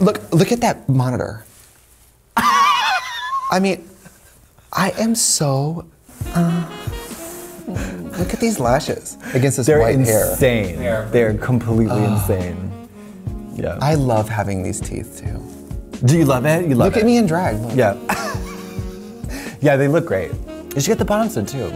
Look, look at that monitor. I mean, I am so. Uh, look at these lashes against this They're white hair. insane. They're completely insane. Yeah. I love having these teeth too. Do you love it? You love Look it. at me in drag. look. Yeah. yeah, they look great. You should get the bottoms done too.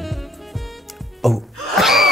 Oh,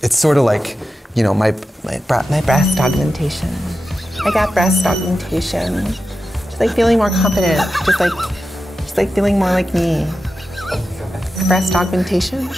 It's sort of like, you know, my my, brought my breast augmentation. I got breast augmentation. Just like feeling more confident. Just like, just like feeling more like me. Breast augmentation.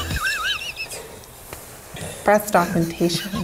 Breast augmentation.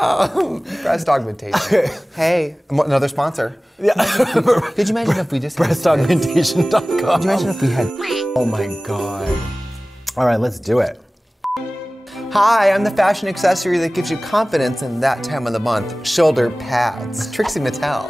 um, breast augmentation. Hey, mo- another sponsor. yeah. Could you imagine if we just had kids? Breastaugmentation.com. Could you imagine if we had? Oh my god. All right, let's do it. Hi, I'm the fashion accessory that gives you confidence in that time of the month. Shoulder pads. Trixie Mattel.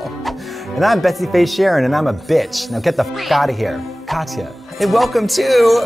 And I'm Betsy Faye Sharon, and I'm a bitch. Now get the f out of here, Katya. And welcome to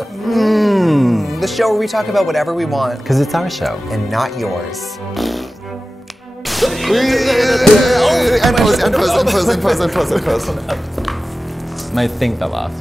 mm, the show where we talk about whatever we want Because it's our show. and not yours. My thing fell off.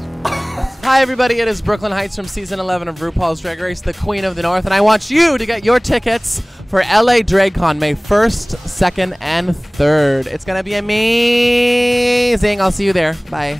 Hi, everybody. It is Brooke Lynn Hytes from season 11 of RuPaul's Drag Race, the Queen of the North, and I want you to get your tickets for LA DragCon May 1st, 2nd, and 3rd. It's going to be amazing. I'll see you there. Bye.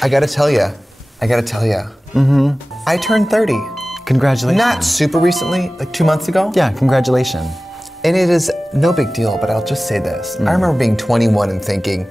I gotta tell you, I gotta tell you. Mm-hmm. I turned 30. Congratulations. Not super recently, like two months ago. Yeah, congratulations. And it is no big deal, but I'll just say this. I remember being 21 and thinking,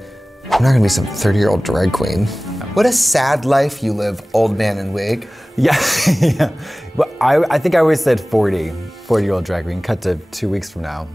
I'm not gonna be some 30 year old drag queen. What a sad life you live, old man in wig. Yeah, yeah. But I, I think I always said 40, 40 year old drag queen, cut to two weeks from now.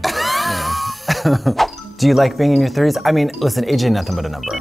Do you like being in your 30s? I mean, listen, age ain't nothing but a number.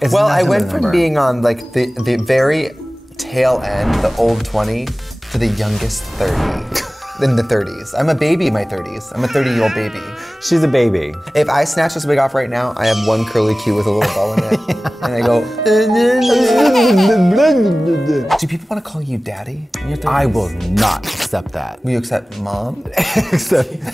It's Well, I went from being on like the, the very tail end, the old 20, to the youngest 30 in the 30s. I'm a baby in my 30s. I'm a 30 year old baby. She's a baby. If I snatch this wig off right now, I have one curly Q with a little bow in it. And I go, do people want to call you daddy in your 30s? I will not accept that. Will you accept mom? Except,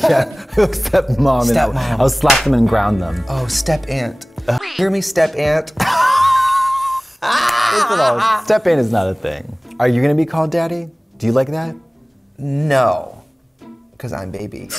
yeah, except mom. and I'll, I'll slap them and ground them. Oh, step aunt. Hear me, step aunt. First of all, step in is not a thing. Are you gonna be called daddy? Do you like that? No, because I'm baby.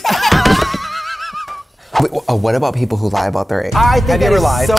Wait, oh, what about people who lie about their age? I think Have you that ever is lied? so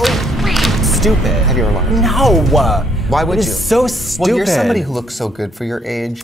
stupid. Have you ever lied? No. Why would It you? is so stupid. Well, you're somebody who looks so good for your age.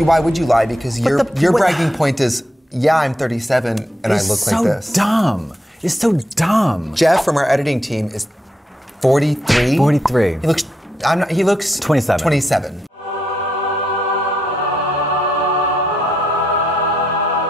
Why would you lie? Because your the- your what- bragging point is, yeah, I'm 37 and I look so like this. so dumb. It's so dumb. Jeff from our editing team is 43. 43. He looks. I'm not. He looks 27. 27.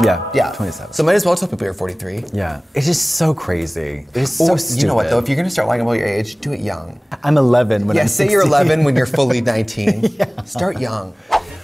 Yeah. Yeah. 27. So might as well tell people you're 43. yeah. It's just so crazy. It's so Or, stupid. you know what though? If you're gonna start lying about your age, do it young. I'm 11 when Yeah, I'm say you're 11 when you're fully 19. yeah. Start young.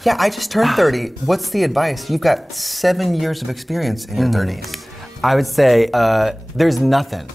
Yeah, I just turned 30. What's the advice? You've got seven years of experience in your Hmm. 30s. I would say uh, there's nothing.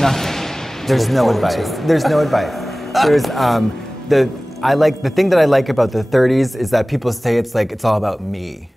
Nothing. There's no advice. There's no advice. There's um, the I like the thing that I like about the 30s is that people say it's like it's all about me.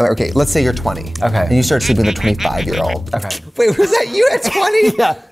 Okay, let's say you're 20. Okay. And you start sleeping with a 25 year old. Okay. Wait, was that you at 20? Yeah.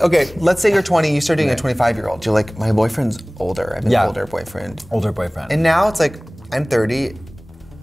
Okay, let's say you're 20, you start dating a 25 year old. You're like, my boyfriend's older. I have an Yeah. older boyfriend. Older boyfriend. And now it's like, I'm 30.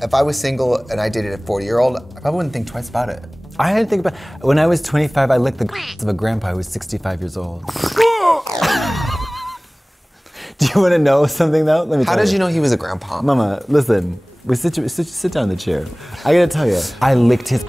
If I was single and I dated a 40 year old, I probably wouldn't think twice about it. I didn't think about when I was 25. I licked the of a grandpa who was 65 years old. Do you want to know something though? Let me. Tell you. How did you know he was a grandpa? Mama, listen. We sit, sit, sit down in the chair. I gotta tell you, I licked his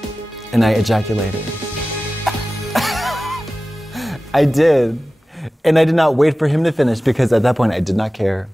and I ejaculated. I did. And I did not wait for him to finish because at that point I did not care.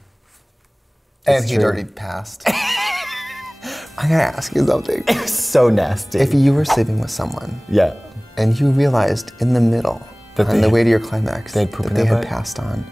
and he'd true. already passed. I gotta ask you something. So nasty. If you were sleeping with someone yeah. and you realized in the middle, That on they the way to your climax, they had that they had passed on,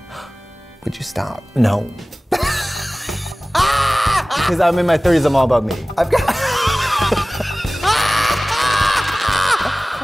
would you stop? No. Because I'm in my 30s, I'm all about me. I've got.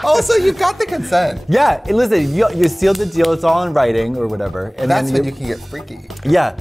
also, you've got the consent. Yeah, and listen, you, you sealed the deal, it's all in writing or whatever. And That's then when you can get freaky. Yeah.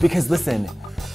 Because listen,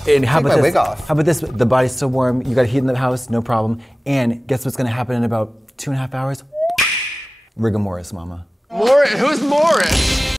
and how Take about my this? wig off. How about this? The body's still warm. You got heat in the house, no problem. And guess what's gonna happen in about two and a half hours? Rigor mortis, mama. Morris, who's Morris?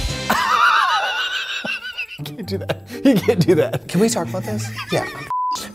You can't do that. You can't do that. Can we talk about this? Yeah.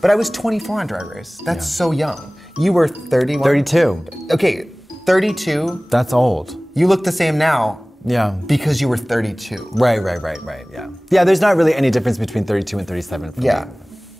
But I was 24 on Drag Race. That's so young. You were 31. 32. Okay, 32. That's old. You look the same now Yeah. because you were 32. Right, right, right, right. Yeah. Yeah. There's not really any difference between 32 and 37. For Yeah. Me.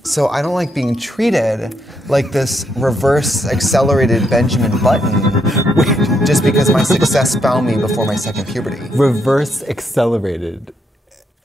So I don't like being treated like this reverse accelerated Benjamin Button just because my success found me before my second puberty, Reverse accelerated.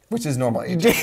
Which is normal age.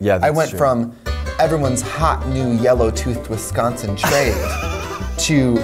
Yeah. That's I went true. from everyone's hot new yellow toothed Wisconsin trade to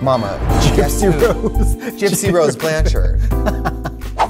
Mama Gypsy Rose. Gypsy Rose Blanchard.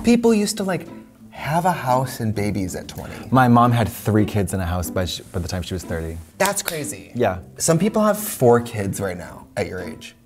People used to like have a house and babies at 20. My mom had three kids in a house by, sh- by the time she was 30. That's crazy. Yeah. Some people have four kids right now at your age.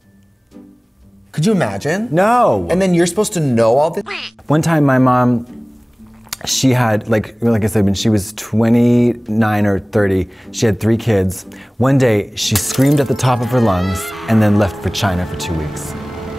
Could you imagine? No. And then you're supposed to know all this? One time, my mom, she had like like I said, when she was 29 or 30, she had three kids. One day, she screamed at the top of her lungs and then left for China for two weeks.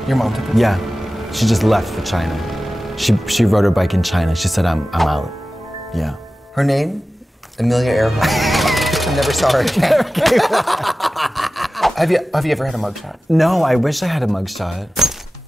Your mom took it. Yeah, she just left for China. She she rode her bike in China. She said, "I'm I'm out." Yeah. Her name? Amelia Earhart. I never saw her again. have, you, have you ever had a mugshot? No, I wish I had a mugshot.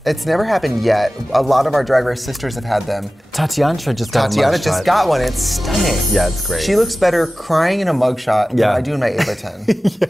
It's never happened yet. A lot of our Drag Race sisters have had them. Tatiana just got Tatiana just got one. It's stunning. Yeah, it's great. She looks better crying in a mugshot than Yeah. I do in my 8 by 10 Yeah.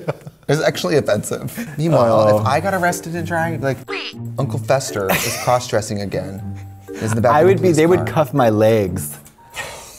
It's actually offensive. Meanwhile, if oh. I got arrested in drag, I'd be like, Uncle Fester is cross-dressing again. Is in the back I would be. They would cuff my legs.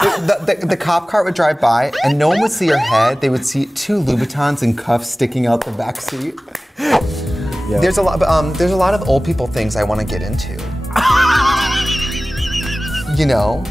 The, the, the cop car would drive by, and no one would see her head. They would see two Louboutins and cuffs sticking out the back seat. There's a lot. Um, there's a lot of old people things I want to get into. you know.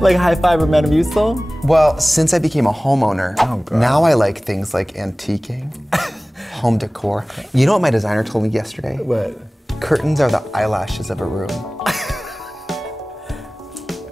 Like high five or Metamucil. Well, since I became a homeowner, Oh, now I like things like antiquing, home decor. You know what my designer told me yesterday? What? Curtains are the eyelashes of a room.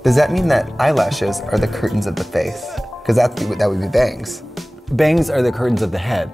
Does that mean that eyelashes are the curtains of the face? Because that that would be bangs. Bangs are the curtains of the head.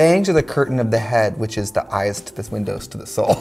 Bangs are the curtain of the head, which is the eyes to the windows to the soul.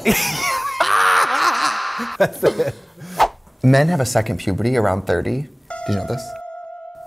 Men have a second puberty around 30. Did you know this?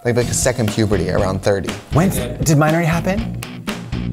They have like a second puberty around 30. When did mine already happen?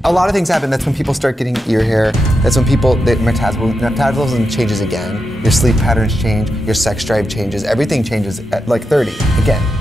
A lot of things happen. That's when people start getting ear hair. That's when people, the metabolism, metabolism changes again. Your sleep patterns change. Your sex drive changes. Everything changes at like 30 again.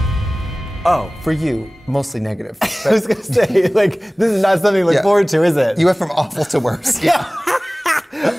Oh, For you, mostly negative. I was gonna say like this is not something to look Yeah. forward to, is it? You went from awful to worse. Yeah.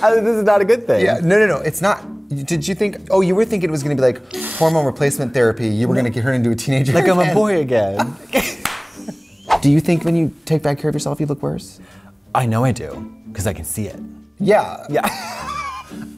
I- this is not a good thing. Yeah, no, no, no. It's not. Did you think? Oh, you were thinking it was going to be like hormone replacement therapy. You were going to get her into a teenager. Like I'm a boy again. Do you think when you take bad care of yourself, you look worse? I know I do because I can see it. Yeah. Yeah.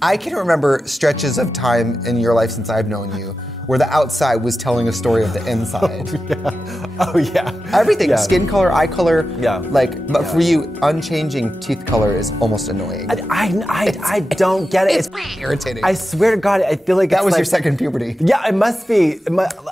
I can remember stretches of time in your life since I've known you where the outside was telling a story of the inside. Oh yeah. Everything, Yeah. skin color, eye color. Yeah. Like, but Yeah. for you, unchanging teeth color is almost annoying. I, I, I, I don't get it. it's irritating. I swear to God, I feel like that it's was like, your second puberty. Yeah, it must be. It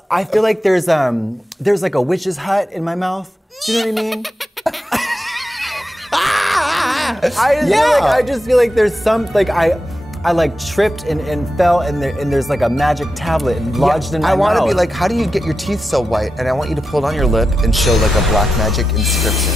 I feel like there's um there's like a witch's hut in my mouth. Do you know what I mean? I just feel like Yeah. I just feel like there's some like I I like tripped and, and fell and there and there's like a magic tablet lodged in my I want to mouth. be like, how do you get your teeth so white? And I want you to pull it on your lip and show like a black magic inscription.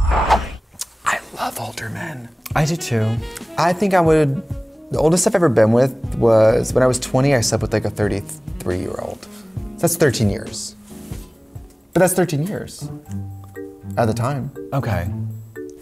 I love older men. I do too. I think I would. The oldest I've ever been with was when I was 20. I slept with like a 33 year old. That's 13 years. But that's 13 years at the time. Okay.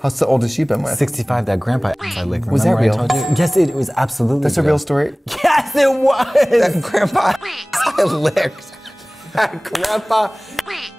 How's the oldest you've been with? 65, that grandpa I licked. Was that real? told you? Yes, it was absolutely That's a real story. Yes, it was. That grandpa I licked. That grandpa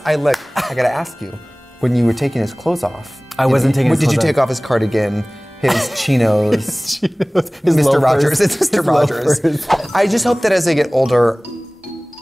I licked. I gotta ask you, when you were taking his clothes off, I wasn't taking his Did you take off. his cardigan, his chinos? His Mr. loafers. Rogers. It's Mr. His Rogers. loafers. I just hope that as I get older,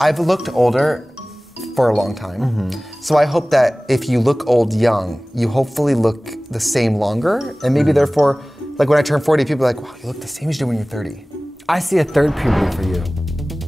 I've looked older for a long time. Mm-hmm. So I hope that if you look old young, you hopefully look the same longer. And maybe Mm-hmm. therefore, like when I turn 40, people are like, wow, you look the same as you do when you're 30. I see a third puberty for you.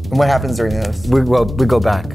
And what happens during those? We well, we go back.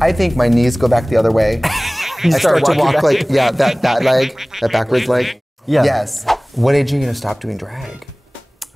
I think my knees go back the other way. I start start to walk back. like yeah, that that leg, that backwards leg. Yeah. Yes. What age are you gonna stop doing drag?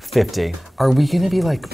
50. Are we gonna be like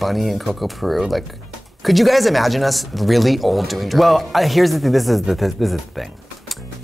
Bunny and Coco Peru? Like, could you guys imagine us really old doing drag? Well, I, here's the thing. This is the this, this is the thing.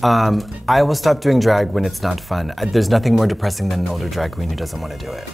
Um, I will stop doing drag when it's not fun. I, there's nothing more depressing than an older drag queen who doesn't want to do it.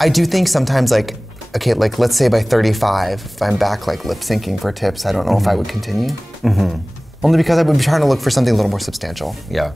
I do think sometimes like, okay, like let's say by 35, if I'm back like lip syncing for tips, I don't know if I would continue. Mm-hmm. Only because I would be trying to look for something a little more substantial. Yeah.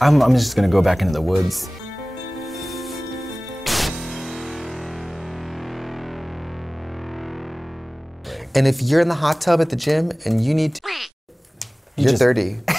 I'm, I'm just gonna go back into the woods. And if you're in the hot tub at the gym and you need to, you're just- 30.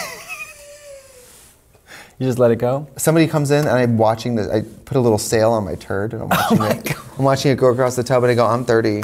You just let it go. Somebody comes in and I'm watching this. I put a little sail on my turd and I'm oh watching it. I'm watching it go across the tub and I go, I'm 30.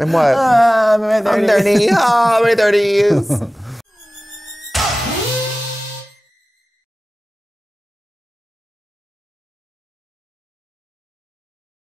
I'm what? Ah, I'm 30. Oh, my 30s.